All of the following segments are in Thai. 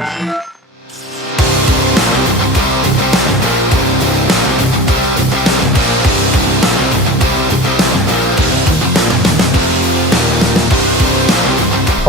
เพร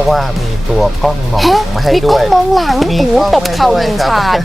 าะว่ามีตัวกล้องมองฮะมาให้มีกด้ล้วองยมองหลังมีโอ้โหกล้องตบเข่าให้หนึ่งด้วยครับฉาด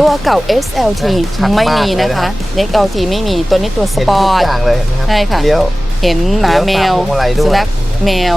ตัวเก่า SLT ชัดมากไม่มีนะเลยนะครัคะ บ XLT ไม่มีตัวนี้ตัวสเห็นปทุอกร์ต อย่างเลยนะครับใช่ค่ะ เลี้ยว เห็นหมาแมว เลี้ยวตามพวงมาลัยด้วย สุนัขแมว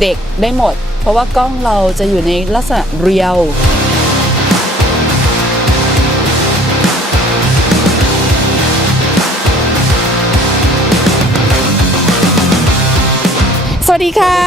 เด็กได้หมด เพราะว่ากล้องเราจะอยู่ในลักษณะเรียว สวัสดีค่ะ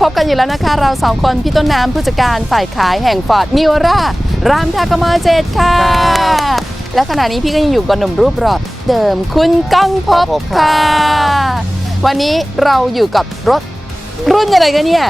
พบกันอยู่แล้วนะคะ เราสองคนพี่ต้นน้ำผู้จัดการฝ่ายขายแห่งฟอร์ดนิวรารามทากมเจดค่ะ และขณะนี้พี่ก็ยังอยู่กับหนุ่มรูปหล่อเดิมคุณก้องพบก้องพบครับค่ะ วันนี้เราอยู่กับรถรุ่นอะไรกันเนี่ย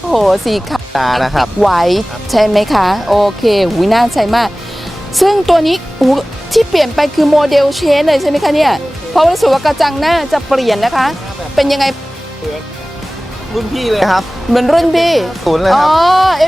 โอ้โหสีขาวตานะครับไว้ใช่ไหมคะ โอเคหูยน่าใช้มาก ซึ่งตัวนี้หูที่เปลี่ยนไปคือโมเดลเชนเลยใช่ไหมคะเนี่ยเพราะว่ารู้สึกว่ากระจังหน้าจะเปลี่ยนนะคะ เป็นยังไง รุ่นพี่เลยครับ เหมือนรุ่นพี่ ศูนย์เลยอ๋คอรั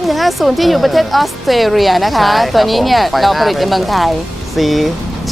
บ M150 ที่อยู่ประเทศออสเตรเลียนะคะ ใช่ครับตัวนี้เนี่ยผมไฟหน้าเราผลิตในเมืองไทย C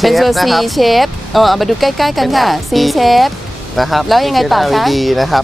เป็นตัว shape C นะครับ shape เออเอามาดูใกล้ๆกันค่ะ C เป็น shape นะครับ แล้วยังไงต่อคะ LED นะครับ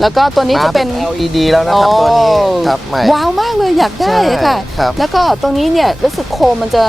แล้วก็ตัวนี้จะเป็น มา LED แล้วนะครับตัวนี้ครับใหม่ ว้าวมากเลยอยากได้ใช่ค่ะ ครับแล้วก็ตรงนี้เนี่ยรู้สึกโคมมันจะ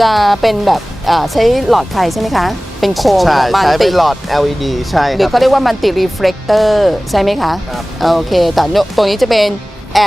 จะเป็นแบบอ่าใช้หลอดไฟใช่ไหมคะ เป็นโคมใช่มัใช้ติเป็นหลอด LED ใช่หรือคเขารับเรียกว่ามันติรีเฟล c เตอร์ใช่ไหมคะครับ โอเคแต่ตัวนี้จะเป็น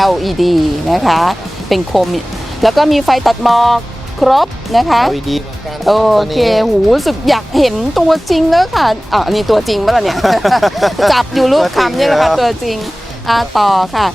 LED นะคะ เป็นโคม แล้วก็มีไฟตัดหมอกครบนะคะ LED เหมือนกันโอตัวเค นี้หูรู้สึกอยากเห็นตัวจริงแล้วค่ะอะอันนี้ตัวจริงปะล่ะเนี่ย จับอยู่รูปคำเนี่ยแหละค่ะตัวจริงอ่าต่อค่ะ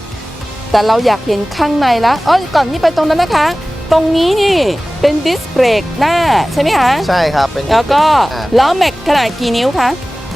แต่เราอยากเห็นข้างในแล้วอ๋อก่อนที่ไปตรงนั้นนะคะ ตรงนี้นี่เป็นดิสเบรกหน้าใช่ไหมคะใช่ครับเป็นแล้วก็อ่าล้อแม็กขนาดกี่นิ้วคะ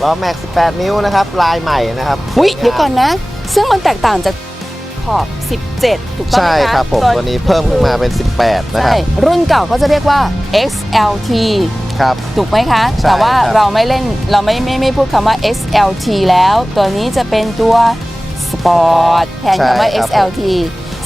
ล้อแม็ก18 นิ้วนะครับลายใหม่นะครับอุ้ยเดี๋ยวก่อนนะ ซึ่งมันแตกต่างจากขอบ 17 ถูกต้องใช่ไหมคะครับผมตัวนี้เพิ่มขึ้นมาเป็น 18 นะคใช่รับรุ่นเก่าเขาจะเรียกว่า XLT ครับ ถูกไหมคะ ใช่แต่ว่าครับ เราไม่เล่นเราไม่ไม่ไม่พูดคำว่า SLT แล้ว ตัวนี้จะเป็นตัวสปอร์ตแทนคำว่า XLT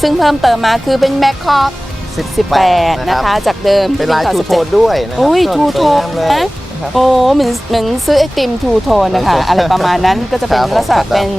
ซึ่งเพิ่มเติมมาคือเป็น Mac Corp 18นะคะ จากเดิมเป็นที่ลายขอบทูโทน17ด้วยนะครัอุ้ยส่วนทูโทนสวยงามเลยนะนะครับ โอ้เหมือนเหมือนซื้อไอติมทูโทนนะคะ อะไรประมาณนั้นก็จะเป็นครับผมลักษณะครับเป็น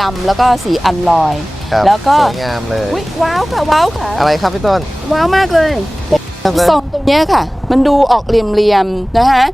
ดำแล้วก็สีอันลอย ครับแล้วก็ สวยงามเลย อุ้ยว้าวค่ะว้าวค่ะ อะไรครับพี่ต้นว้าวมากเลย ทรงตรงเนี้ยค่ะ มันดูออกเหลี่ยมๆนะคะ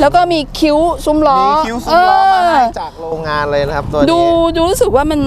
แล้วก็มีคิ้วซุ้มล้อมีคิ้วซุ้มล้อมาให้เออจากโรงงานเลยนะครับตัวนี้ ดูดูรู้สึกว่ามัน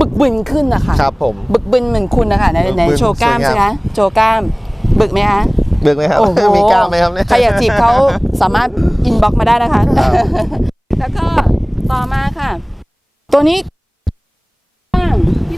บึกบึนขึ้นนะคะครับผมบึกบึนเหมือนคุณนะคะในบึกบึนในโชว์กล้ามสวยงามใช่ไหมโชว์กล้ามบึกไหมคะเบิกไหมครับโอ้โหมีกล้ามไหมครับเนี่ยใครอยากจีบเขาสามารถอินบ็อกมาได้นะคะครับแล้วก็ต่อมาค่ะ ตัวนี้ที่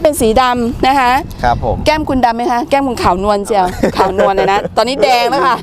เป็นสีดำนะคะ ครับผม แก้มคุณดำไหมคะ แก้มคุณขาวนวลเชียว ขาวนวลเลยนะ ตอนนี้แดงแล้วค่ะ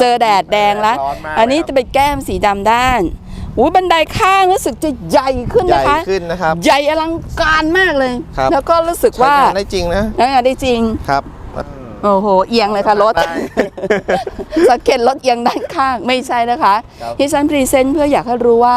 เจอแดดแดงแล้วร้อนมากอันนี้จะเป็นแก้มสีดำด้านอุ้ยบันไดข้างรู้สึกจะใหญ่ขึ้นใหญ่นะคะขึ้นนะครับ ใหญ่อลังการมากเลยครับแล้วก็รู้สึกใช้ว่างานได้จริงนะใช้งานได้จริง ครับ โอ้โห เอียงเลยค่ะรถได้สังเกตรถเอียงด้านข้างไม่ใช่นะคะครับที่ฉันพรีเซนต์เพื่ออยากให้รู้ว่า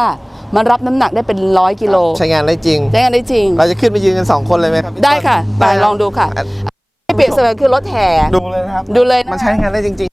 มันรับน้ำหนักได้เป็นร้อยกิโลใช้งานได้จริง ใช้งานได้จริง เราจะขึ้นไปยืนกัน 2 คนเลยไหมครับพี่ได้ต้นค่ะไปครับลองดูค่ะอ่ให้เปรียบเสมือนคือรถแห่ดูเลยนะครับ ดูเลยะมันใช้งานได้จริง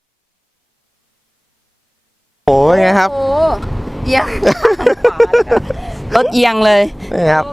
ๆโอ้ยไงครับโอ้เอียงรถเอียงเลยนี่ครับ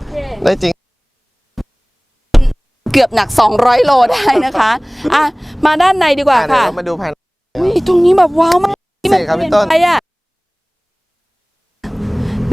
ได้จริงเกือบหนัก 200 โลได้นะคะอะมาด้านในดีกว่าอะเดี๋ยวค่ะเรามาดูภายใน อุ้ยตรงนี้แบบว้าวมากพิเศษครับพี่ต้นไปอะ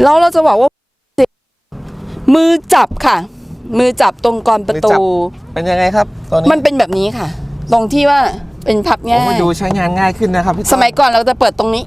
แล้วเราจะบอกว่า มือจับค่ะ มือจับตรงกรประตู เป็นยังไงครับตัวนี้มันเป็นแบบนี้ค่ะ ตรงที่ว่าเป็นพับโอ้ง่ายมาดูใช้งานง่ายขึ้นนะครับพี่ต้นสมัยก่อนเราจะเปิดตรงนี้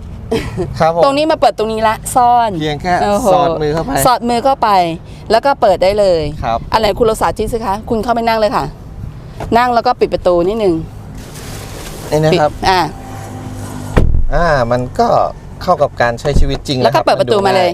ครับผมตรงนี้มาเปิดตรงนี้ละ ซ่อนเพียงแค่โโหสอดมือเข้าไป สอดมือเข้าไป แล้วก็เปิดได้เลยครับอะไรคุณเราสาธิตสิคะ คุณเข้าไปนั่งเลยค่ะ นั่งแล้วก็ปิดประตูนิดนึงนี่นะปิดครับอ่า อ่ามันก็เข้ากับการใช้ชีวิตจริงแล้วก็นคบเปิดประตูมาเลย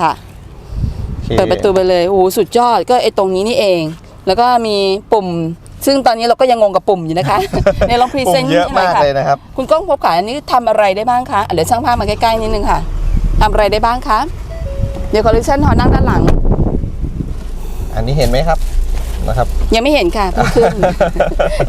ค่ะโอเคเปิดประตูไปเลยโอ้โหสุดยอดก็ไอ้ตรงนี้นี่เอง แล้วก็มีปุ่ม ซึ่งตอนนี้เราก็ยังงงกับปุ่มอยู่นะคะ ในลองพรีเซปุ่นมต์เยอะหน่อมายกค่ะเลยนะครับ คุณก้องพบขายอันนี้ทำอะไรได้บ้างคะอะเดี๋ยวช่างภาพมาใกล้ๆนิดนึงค่ะทำอะไรได้บ้างคะเดี๋ยวคอลเลคชันหอนั่งด้านหลัง อันนี้เห็นไหมครับนนะครับ ยังไม่เห็นค่ะเพิ่งขึ้น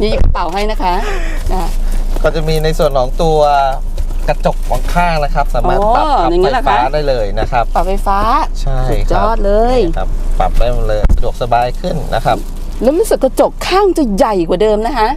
นี่กระเป๋าให้นะคะอะก็จะมีในส่วนของตัวกระจกมองข้างนะครับ สามารถปรับอ๋อขับอย่างนั้นไฟเหรอคะฟ้าได้เลยนะครับ ปรับไฟฟ้าใช่สุดคยรับอดเลยนี่ครับ ปรับได้หมดเลยสะดวกสบายขึ้นนะครับ แล้วรู้สึกกระจกข้างจะใหญ่กว่าเดิมนะคะ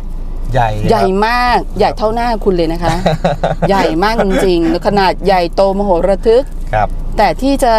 ใหญ่เลยใหญ่ครับมากใหญ่เท่าหน้าคุณเลยนะคะ ใหญ่มากจริงๆแล้วขนาดใหญ่โตมโหระทึกครับ แต่ที่จะ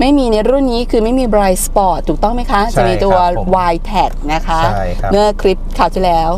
ไม่มีในรุ่นนี้คือไม่มี Bright Spot ถูกต้องไหมคะ ใช่จะมีตัว ครับผม Y Tag นะคะ ใช่ครับ เมื่อคลิปข่าวที่แล้ว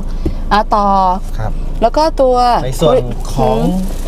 อะต่อ ครับ แล้วก็ตัวในส่วนของ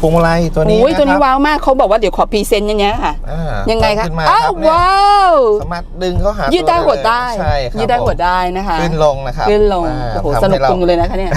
พวงมาลัยตัวนี้โอ้ยตัวนี้ะครับว้าวมากเขาบอกว่าเดี๋ยวขอพรีเซนต์อย่างเงี้ยค่ะ อ่ายังไงคะขึ้นมาอ้าควรับเนี่ยว้าว สามารถดึงเข้าหายืยืดได้หดได้ใช่ครับยืดได้ผมหดได้นะคะขึ้นลงนะครับขึ้นลงอ่าโอ้โหทำสนุให้กรา จุงเลยนะคะเนี่ย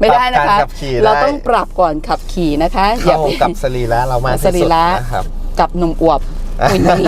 ไม่ได้นะปรัคะบการขับขี่ได้ เราต้องปรับก่อนขับขี่นะคะอย่าเข้าไป กับสรีระเรามากที่สรีสุดระ นะครับ กับหนุ่มอวบ คุณหมี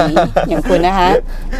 อย่างคุณนะคะ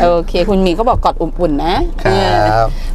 โอเค คุณหมีก็บอกกอดอบอุ่นนะครับเนี่ย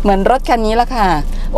เหมือนรถคันนี้ละค่ะ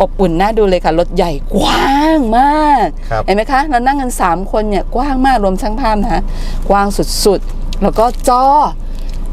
อบอุ่นน่าดูเลยค่ะ รถใหญ่กว้างมากครับเห็นไหมคะเรานั่งกัน 3 คนเนี่ยกว้างมากรวมช่างภาพนะคะกว้างสุดๆ แล้วก็จอ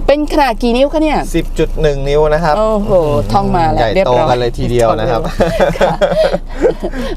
เป็นขนาดกี่นิ้วคะเนี่ย 10.1 นิ้วนะครับ โอ้โห ท่องมาแล้วใหญ่เรียบโตร้อยกันเลยทีเดียวนะครับค่ะ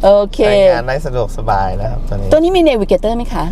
โอเคใช้งานได้สะดวกสบายนะครับตัวนี้ ตัวนี้มีเนวิเกเตอร์ไหมคะ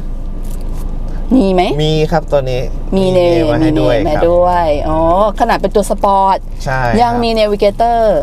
มีไหมมีครับตัวนี้มีเนมามีให้เนด้วยมาครับด้วยอ๋อขนาดเป็นตัวสปอร์ตใช่ยังมีครับเนวิเกเตอร์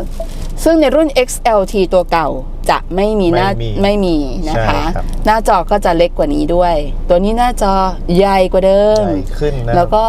ซึ่งในรุ่น XLT ตัวเก่าจะไม่มีหน้าไม่มีไม่มีนะคะใช่ครับหน้าจอก็จะเล็กกว่านี้ด้วย ตัวนี้หน้าจอใหญ่กว่าเดิมใหญ่ขึ้นนะแล้วก็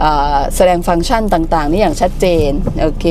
เอ่อแสดงฟังก์ชันต่างๆ นี่อย่างชัดเจน โอเค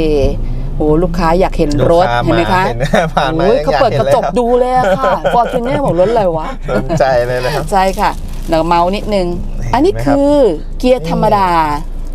โอ้ลูกค้าอยากเห็นรถลูกาเห็นไหมคะเห็นผ่านมาโอ้ยยังเขาอยากเปิดเห็นกระจกแล้วดูเลยอะค่ะฟอร์จูเนอร์บอกรถอะไรวะสนใจเลยนะครับใช่ค่ะ เดี๋ยวเมาส์นิดนึงเห็นไหมอันนี้ครับคือเกียร์ธรรมดา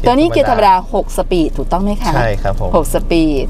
เกียร์ตัวนี้เกียร์ธธรรรรมมดาดา 6 สปีดถูกต้องไหมคะ ใช่ครับผม6สปีด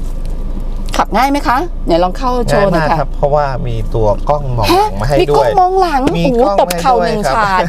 ขับง่ายไหมคะไหนลองเข้าโชง่ายว์หน่อมายกค่ะครับ เพราะว่ามีตัวกล้องมองหฮะลังมาให้มีด้กล้วองยมองหลังมีโอ้โหกล้องตบเข่าให้หนึ่งด้วยครับฉาด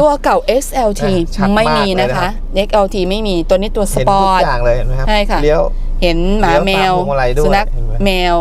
ตัวเก่า SLT ชัดมากไม่มีนะเลยนะครัคะบ XLT ไม่มีตัวนี้ตัวสเห็นปอทุร์กตอย่างเลยเห็นไหมครับใช่ค่ะเลี้ยวเห็นหมาแมวเลี้ยวตามพวงมาลัยด้วยสุนัขเห็นไหมแมว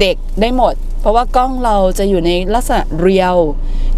เด็กได้หมด เพราะว่ากล้องเราจะอยู่ในลักษณะเรียว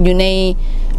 อยู่ใน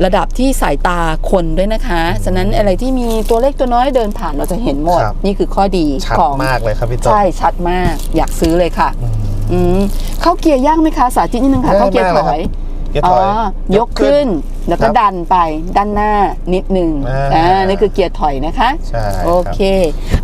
ระดับที่สายตาคนด้วยนะคะ ฉะนั้นอะไรที่มีตัวเล็กตัวน้อยเดินผ่านเราจะเห็นหมด ครับ นี่คือข้อดีชัดของมากเลยครับพี่ต้น ใช่ชัดมาก อยากซื้อเลยค่ะอืมอืมเข้าเกียร์ยากไหมคะ สาธิตนิดนึงค่ะ ง่ายเข้าเกียร์ถมากเลยอยเกียร์อ๋ถอ อย ยกขึ้น แล้วก็ครับดันไปด้านหน้านิดนึงอ่า อ่านี่คือเกียร์ถอยนะคะ ใช่ครับโอเค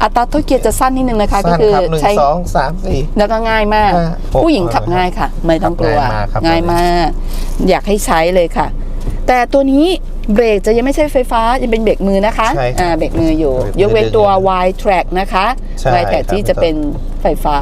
อัตราตัวเกียร์จะสั้นนิดนึงนะคะ ก็สั้นคือครับหนึ่งใช้ สองสามสี่ แล้วก็ง่ายมาก ห้าหกผู้หญิงขับง่ายค่ะ ไม่ต้องกลัว ขับง่ายมากครับง่ายมาก อยากให้ใช้เลยค่ะ แต่ตัวนี้เบรกจะยังไม่ใช่ไฟฟ้ายังเป็นเบรกมือนะคะใช่ครับอ่า 아, เบรกมืออยู่เบรกมือยกเว้นตัวดึง Y track นะคะ ใช่ Y track ครับที่จะเป็นไฟฟ้า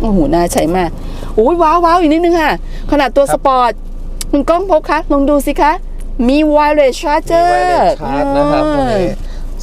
โอ้โหน่าใช้มากอุ้ยว้าวว้าวอีกนิดนึงค่ะ ขนาดตัวครัสบปอร์ตคุณก้องพบคะลองดูสิคะ มี wireless มี charger ไวเลสชาร์จนะครับตรงนี้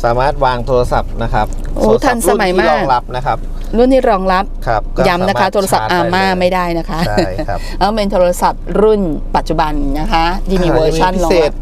สามารถวางโทรศัพท์นะครับโอ้โทรศัพท์ทันสมัยรุ่ที่มาก รองรับนะครับรุ่นที่รองรับครับก็ย้ำนะคะ สาารถโทรศัพท์อาชร์จม่าด้เลยไม่ได้นะคะใช่ครับเอาเป็นโทรศัพท์รุ่นปัจจุบันนะคะที่มีเวอร์ชันพิรองเศรัษบ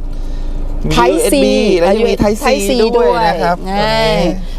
มี Type C USB แล้วยังมี Type C Type C ด้วยนะครับใช่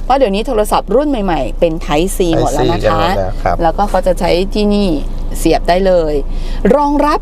เพราะเดี๋ยวนี้โทรศัพท์รุ่นใหม่ๆ เป็น Type C หมดแล้วนะ Type C คะกันหมดแล้วครับ แล้วก็เขาจะใช้ที่นี่เสียบได้เลย รองรับ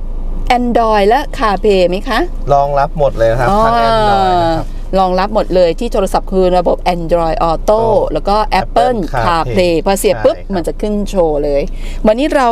Android และ CarPlay ไหมคะรองรับหมดเลยนะครับทั้ง Android นะครับ รองรับหมดเลยที่โทรศัพท์คือระบบ Android Auto แล้วก็ Apple Apple CarPlay CarPlay พอเสียบปุ๊บใช่ครับมันจะขึ้นโชว์เลย วันนี้เรา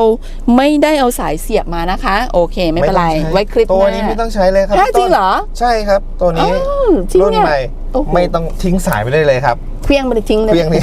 ไม่ได้เอาสายเสียบมานะคะ โอเค ไม่เป็นไรต้องใช้ไว้คลิปตัวหนี้น้าไม่ต้องใช้เลยครับฮะพี่จริต้งนเหรอ ใช่ครับ ตัวนี้อ้าวจริงรุ่นเนี่ยใหม่โอ้โหไม่ต้องทิ้งสายไปได้เลยครับเครื่องมันทิ้งเลยเพียงนี้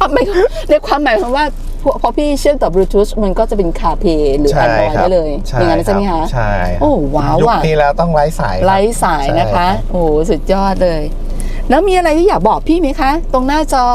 อะไม่ในความหมายของว่า พอพอพี่เชื่อมต่อบลูทูธมันก็จะเป็น CarPlay หรือใช่ Android ครับได้เลยใช่อย่างนั้นใช่ไหมรัคะบใช่ครับโอ้ว้าวยุคอะนี้แล้วต้องไร้สายครับไร้สายนะคะใช่รับโอ้โหสุดยอดเลย แล้วมีอะไรที่อยากบอกพี่ไหมคะ ตรงหน้าจอ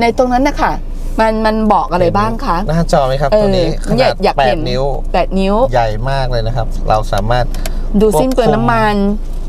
ในตรงนั้นนะคะมันมันบอกอะไรบ้างคะหน้าจอไหมครับเอตัวอนี้ขเนี่นายดอยากแปเห็ดนนิ้วแปดนิ้วใหญ่มากเลยนะครับ เราสามารถดูซิมเปลืองน้ำมัน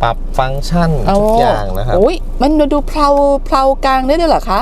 ปรับฟังก์ชันทุกอย่างนะครับโอ้ยมันดูเพลาเพลากลางได้ด้วยเหรอคะ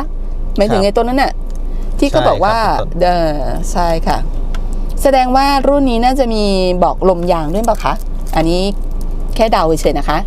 หมายถึงครับไอ้ตัวนั้นน่ะ ที่เขาใช่บอกว่าครับเออใช่ค่ะ แสดงว่ารุ่นนี้น่าจะมีบอกลมยางด้วยป่ะคะ อันนี้แค่เดาเฉยๆนะคะ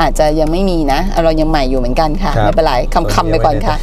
อาจจะยังไม่มีนะ เรายังใหม่อยู่เหมือนกันค่ะครับไม่เป็นไรคำๆไปก่อนค่ะ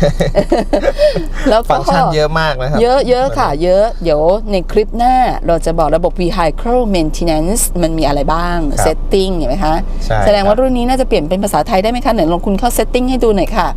แล้วก็ฟังก์ชันเยอะมากนะครับ เยอะเยอะค่ะ เยอะ เดี๋ยวในคลิปหน้าเราจะบอกระบบ vehicle maintenance มันมีอะไรบ้างครับ setting เห็นไหมคะใช่แสดงว่าครับรุ่นนี้น่าจะเปลี่ยนเป็นภาษาไทยได้ไหมคะไหนลองคุณเข้า setting ให้ดูหน่อยค่ะ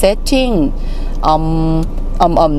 setting อืมอืมอืม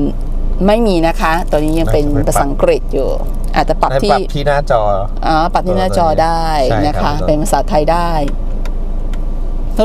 ไม่มีนะคะตัวนี้ยังเป็นไม่ปรับภาษาอังกฤษอยู่ อาจจะปรับให้ที่ปรับที่หน้าจออ๋อปรับที่หน้าจอได้ใช่นะครัคะบเป็นภาษาไทยได้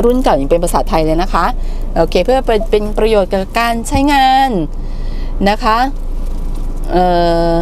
รุ่นเก่ายังเป็นภาษาไทยเลยนะคะ โอเค เพื่อเป็นเป็นประโยชน์กับการใช้งานนะคะ เอ่อ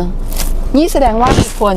นี่แสดงว่ามีคน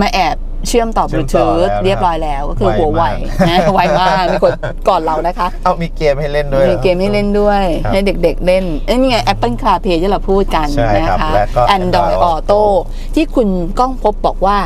มาแอบ เชื่อมต่อบเชื่ลูอมทูต่อแล้วธนะครับเรียบร้อยแล้วก็คือไวหัวไวมากนะไวมากมีคนก่อนเรานะคะ เอามีเกมให้เล่นด้วยหรมีอเกมให้เล่นด้วยครับให้เด็กๆเล่นเอ้ยนี่ไง Apple CarPlay ที่เราพูดกันใช่นะครับคะและก็ Android Android Auto ที่คุณก้องพบบอกว่า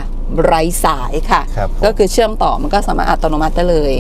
ไร้สายค่ะครับผมก็คือเชื่อมต่อมันก็สามารถอัตโนมัติได้เลย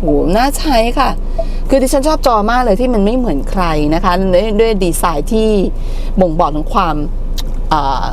โหน่าใช้ค่ะ คือดิฉันชอบจอมากเลยที่มันไม่เหมือนใครนะคะ ด้วยด้วยดีไซน์ที่บ่งบอกถึงความอ่า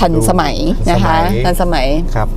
ทันสมัยนะคะสมัยทันสมัยครับ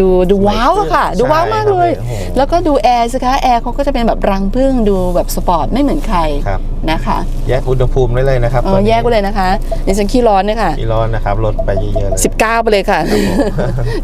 ดูดูว้าวอะค่ะใช่ดูว้าวมากเลยครับโอ้โหแล้วก็ดูแอร์สิคะแอร์เขาก็จะเป็นแบบรังพึ่งดูแบบสปอร์ตไม่เหมือนใครครับนะคะ แยกอุณหภูมิได้เลยนะครับเอตัวอนี้แยกไปเลยนะคะดิฉันขี้ร้อนเนี่ยค่ะที่ร้อนนะครับลดไปเยอะๆเลย19ไปเลยค่ะ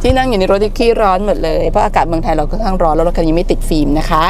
ที่นั่งอยู่ในรถที่ขี้ร้อนหมดเลยเพราะอากาศเมืองไทยเราก็ค่อนข้างร้อนแล้วรถคันนี้ไม่ติดฟิล์มนะคะ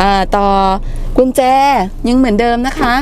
อ่าต่อกุญแจยังเหมือนเดิมนะคะ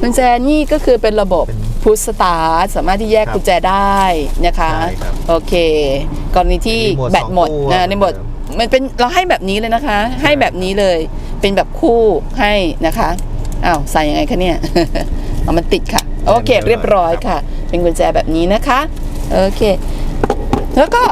กุญแจนี่ก็คือเป็นระบบเป็นพุชสตาร์ทสามารถที่แยกครับกุญแจได้นะคะใช่ครับโอเคกรณีที่มีโหมดแบตหมดสองคู่นะในโหมดมันเป็นเราให้แบบนี้เลยนะคะ ให้แบบนี้เลยเป็นแบบคู่ให้นะคะอ้าวใส่ยังไงคะเนี่ย เอามันติดค่ะ โอเค เรียบร้อยค่ะ เป็นกุญแจแบบนี้นะคะโอเค แล้วก็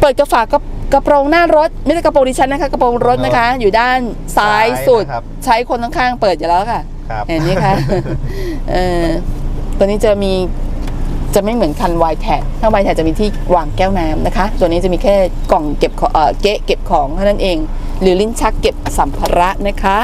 เปิดกระฝากระกระโปรงหน้ารถ ไม่ใช่กระโปรงดิฉันนะคะ กระโปรงรถนะคะ อยู่ด้านซ้ายสุด ซ้ายนะครับ ใช้คนข้างๆเปิดอยู่แล้วค่ะ ครับเห็นไหมคะเออตัวนี้จะมีจะไม่เหมือนคัน y t แทถ้า y t แทจะมีที่วางแก้วน้ำนะคะ ตัวนี้จะมีแค่กล่องเก็บของเออเก๊ะเก็บของเท่านั้นเอง หรือลิ้นชักเก็บสัมภาระนะคะ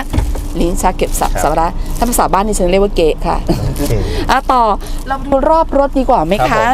ลิ้นชักเก็บสัมครับสัมภาระ ถ้าภาษาบ้านนี่ฉันเรียกว่าเก๊ะค่ะโอเคอะต่อเราดูรอบรถดีกว่าไหมครัคะบผ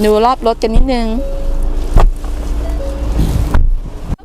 มดูรอบรถกันนิดนึง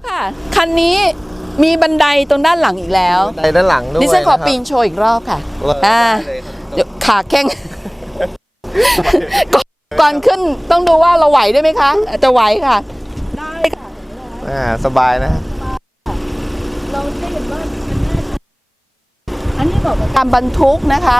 ค่ะ คันนี้ มีบันไดตรงด้านหลังอีกแล้วในด้านหลังด้วยดิฉันขอนะครับ ปีนโชว์อีกรอบค่ะเลยอ่าได้เลยครับ เดี๋ยวขาแข้ง ก่อนก่อนขึ้นต้องดูว่าเราไหวได้ไหมคะอาจจะไหวค่ะ ได้ค่ะ อ่าสบายนะ เราได้เห็นว่าอันนี้บอกว่าการบรรทุกนะคะ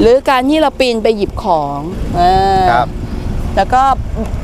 หรือการที่เราปีนไปหยิบของอ่าครับ แล้วก็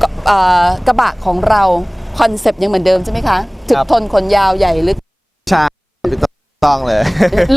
กเอ่อกระบะของเราคอนเซปต์ยังเหมือนเดิมใช่ไหมคะถึกทนขนยาวใหญ่ลึกใช่ ต้องเลย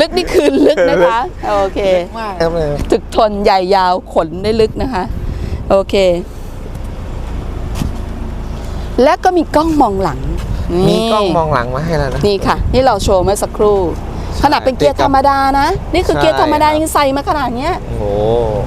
ลึกนี่คือลึกนะคะ โอเคมากครับเลยถึกทนใหญ่ยาวขนได้ลึกนะคะ โอเค และก็มีกล้องมองหลัง มีนี่กล้องมองหลังมาให้แล้วนะ นี่ค่ะที่เราโชว์เมื่อสักครู่ ขนาดเป็นเกียร์ธรรมดานะ นี่คือใช่เกียร์ธรรมดาครับยังใส่มาขนาดเนี้ยโอ้โห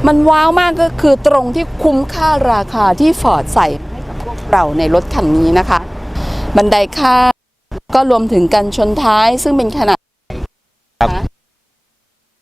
มันว้าวมากก็คือตรงที่คุ้มค่าราคาที่ฟอร์ดใส่ให้กับพวกเราในรถคันนี้นะคะ บันไดข้างก็รวมถึงกันชนท้ายซึ่งเป็นขนาด ครับ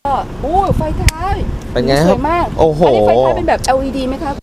ก็โอ้ยไฟท้ายเป็นไงสครัวบยมากโอ้โห อันนี้ไฟท้ายเป็นแบบ LED ไหมครับ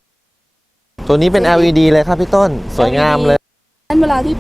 ตัวนี้เป็น LED เลยครับพี่ต้น สวยงามเลย นั้นเวลาที่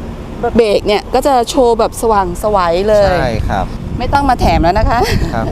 เบรกเนี่ยก็จะโชว์แบบสว่างสวัยเลย ใช่ครับ ไม่ต้องมาแถมแล้วนะคะ ครับ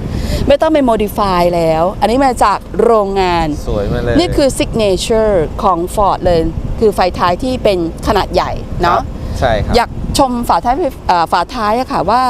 ไม่ต้องไปโมดิฟายแล้ว อันนี้มาจากโรงงาน สวยมาเลย นี่คือ signature ของ Ford เลย คือไฟท้ายที่เป็นขนาดใหญ่เนาะ ครับใช่ครับอยากชมฝาท้ายเอ่อฝาท้ายอะค่ะว่า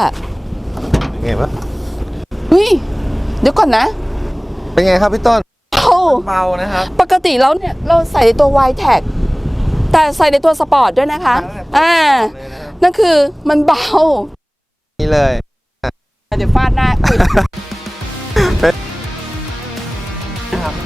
เป็นไงบ้าง เฮ้ยเดี๋ยวก่อนนะเป็นไงครับพี่ต้นโอ้เบานะครับ ปกติแล้วเนี่ยเราใส่ในตัว y t a g แต่ใส่ในตัวสปอร์ตด้วยนะคะ อ่า นั่นคือมันเบา นี่เลย เดี๋ยวฟาดหน้าอุ๊ยเป็น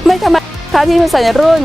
ไม่ทำไมคะที่มันใส่ในรุ่น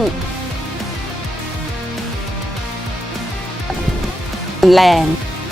แรง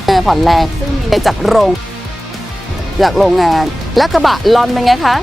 เออผ่อนแรงซึ่งมีจากโรง จากโรงงาน และกระบะลอนเป็นไงคะ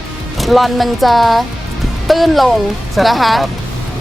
ลอนมันจะตื้นลงใช่นะคะรับ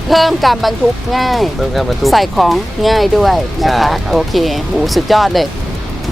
เพิ่มการบรรทุกง่ายเริ่มการบรรทุกใส่ของง่ายด้วยนะคะใช่ครับโอเคโหสุดยอดเลย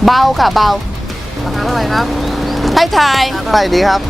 เบาค่ะเบาราคาเท่าไหร่ครับ ให้ทายเท่าไหร่ดีครับ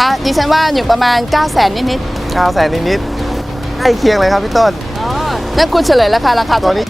อะดิฉันว่าอยู่ประมาณ 9 0 0 0 0นนิด9แสนนิดๆใกล้เคียงเลยครับพี่ต้นๆนั่นคุณเฉลยราคาราคาตัวนี้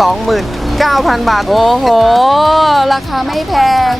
สองหมื่นเก้าพันบาท โอ้โห ราคาไม่แพง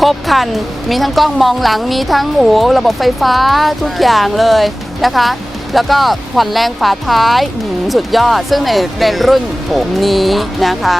ครบคัน มีทั้งกล้องมองหลัง มีทั้งโอ้ระบบไฟฟ้าทุกอย่างเลยนะคะ แล้วก็ผ่อนแรงฝาท้ายสุดยอด ซึ่งในในรุ่นนี้นะคะ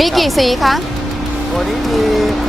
มีกี่สีคะตัวนี้มี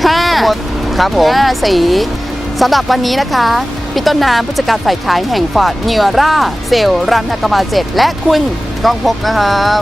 ห้าครับผมห้าสีสำหรับวันนี้นะคะพี่ต้นน้ำผู้จัดการฝ่ายขายแห่งฟอร์ดเนื้อราเซลรันทากามาเจ็ดและคุณก้องพกนะครับ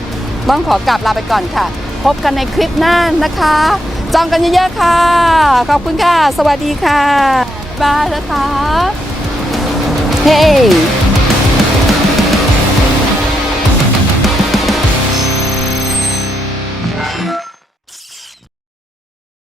ต้องขอกลับลาไปก่อนค่ะ พบกันในคลิปหน้านะคะ จองกันเยอะๆค่ะ ขอบคุณค่ะ สวัสดีค่ะ บายนะคะ เฮ้ hey.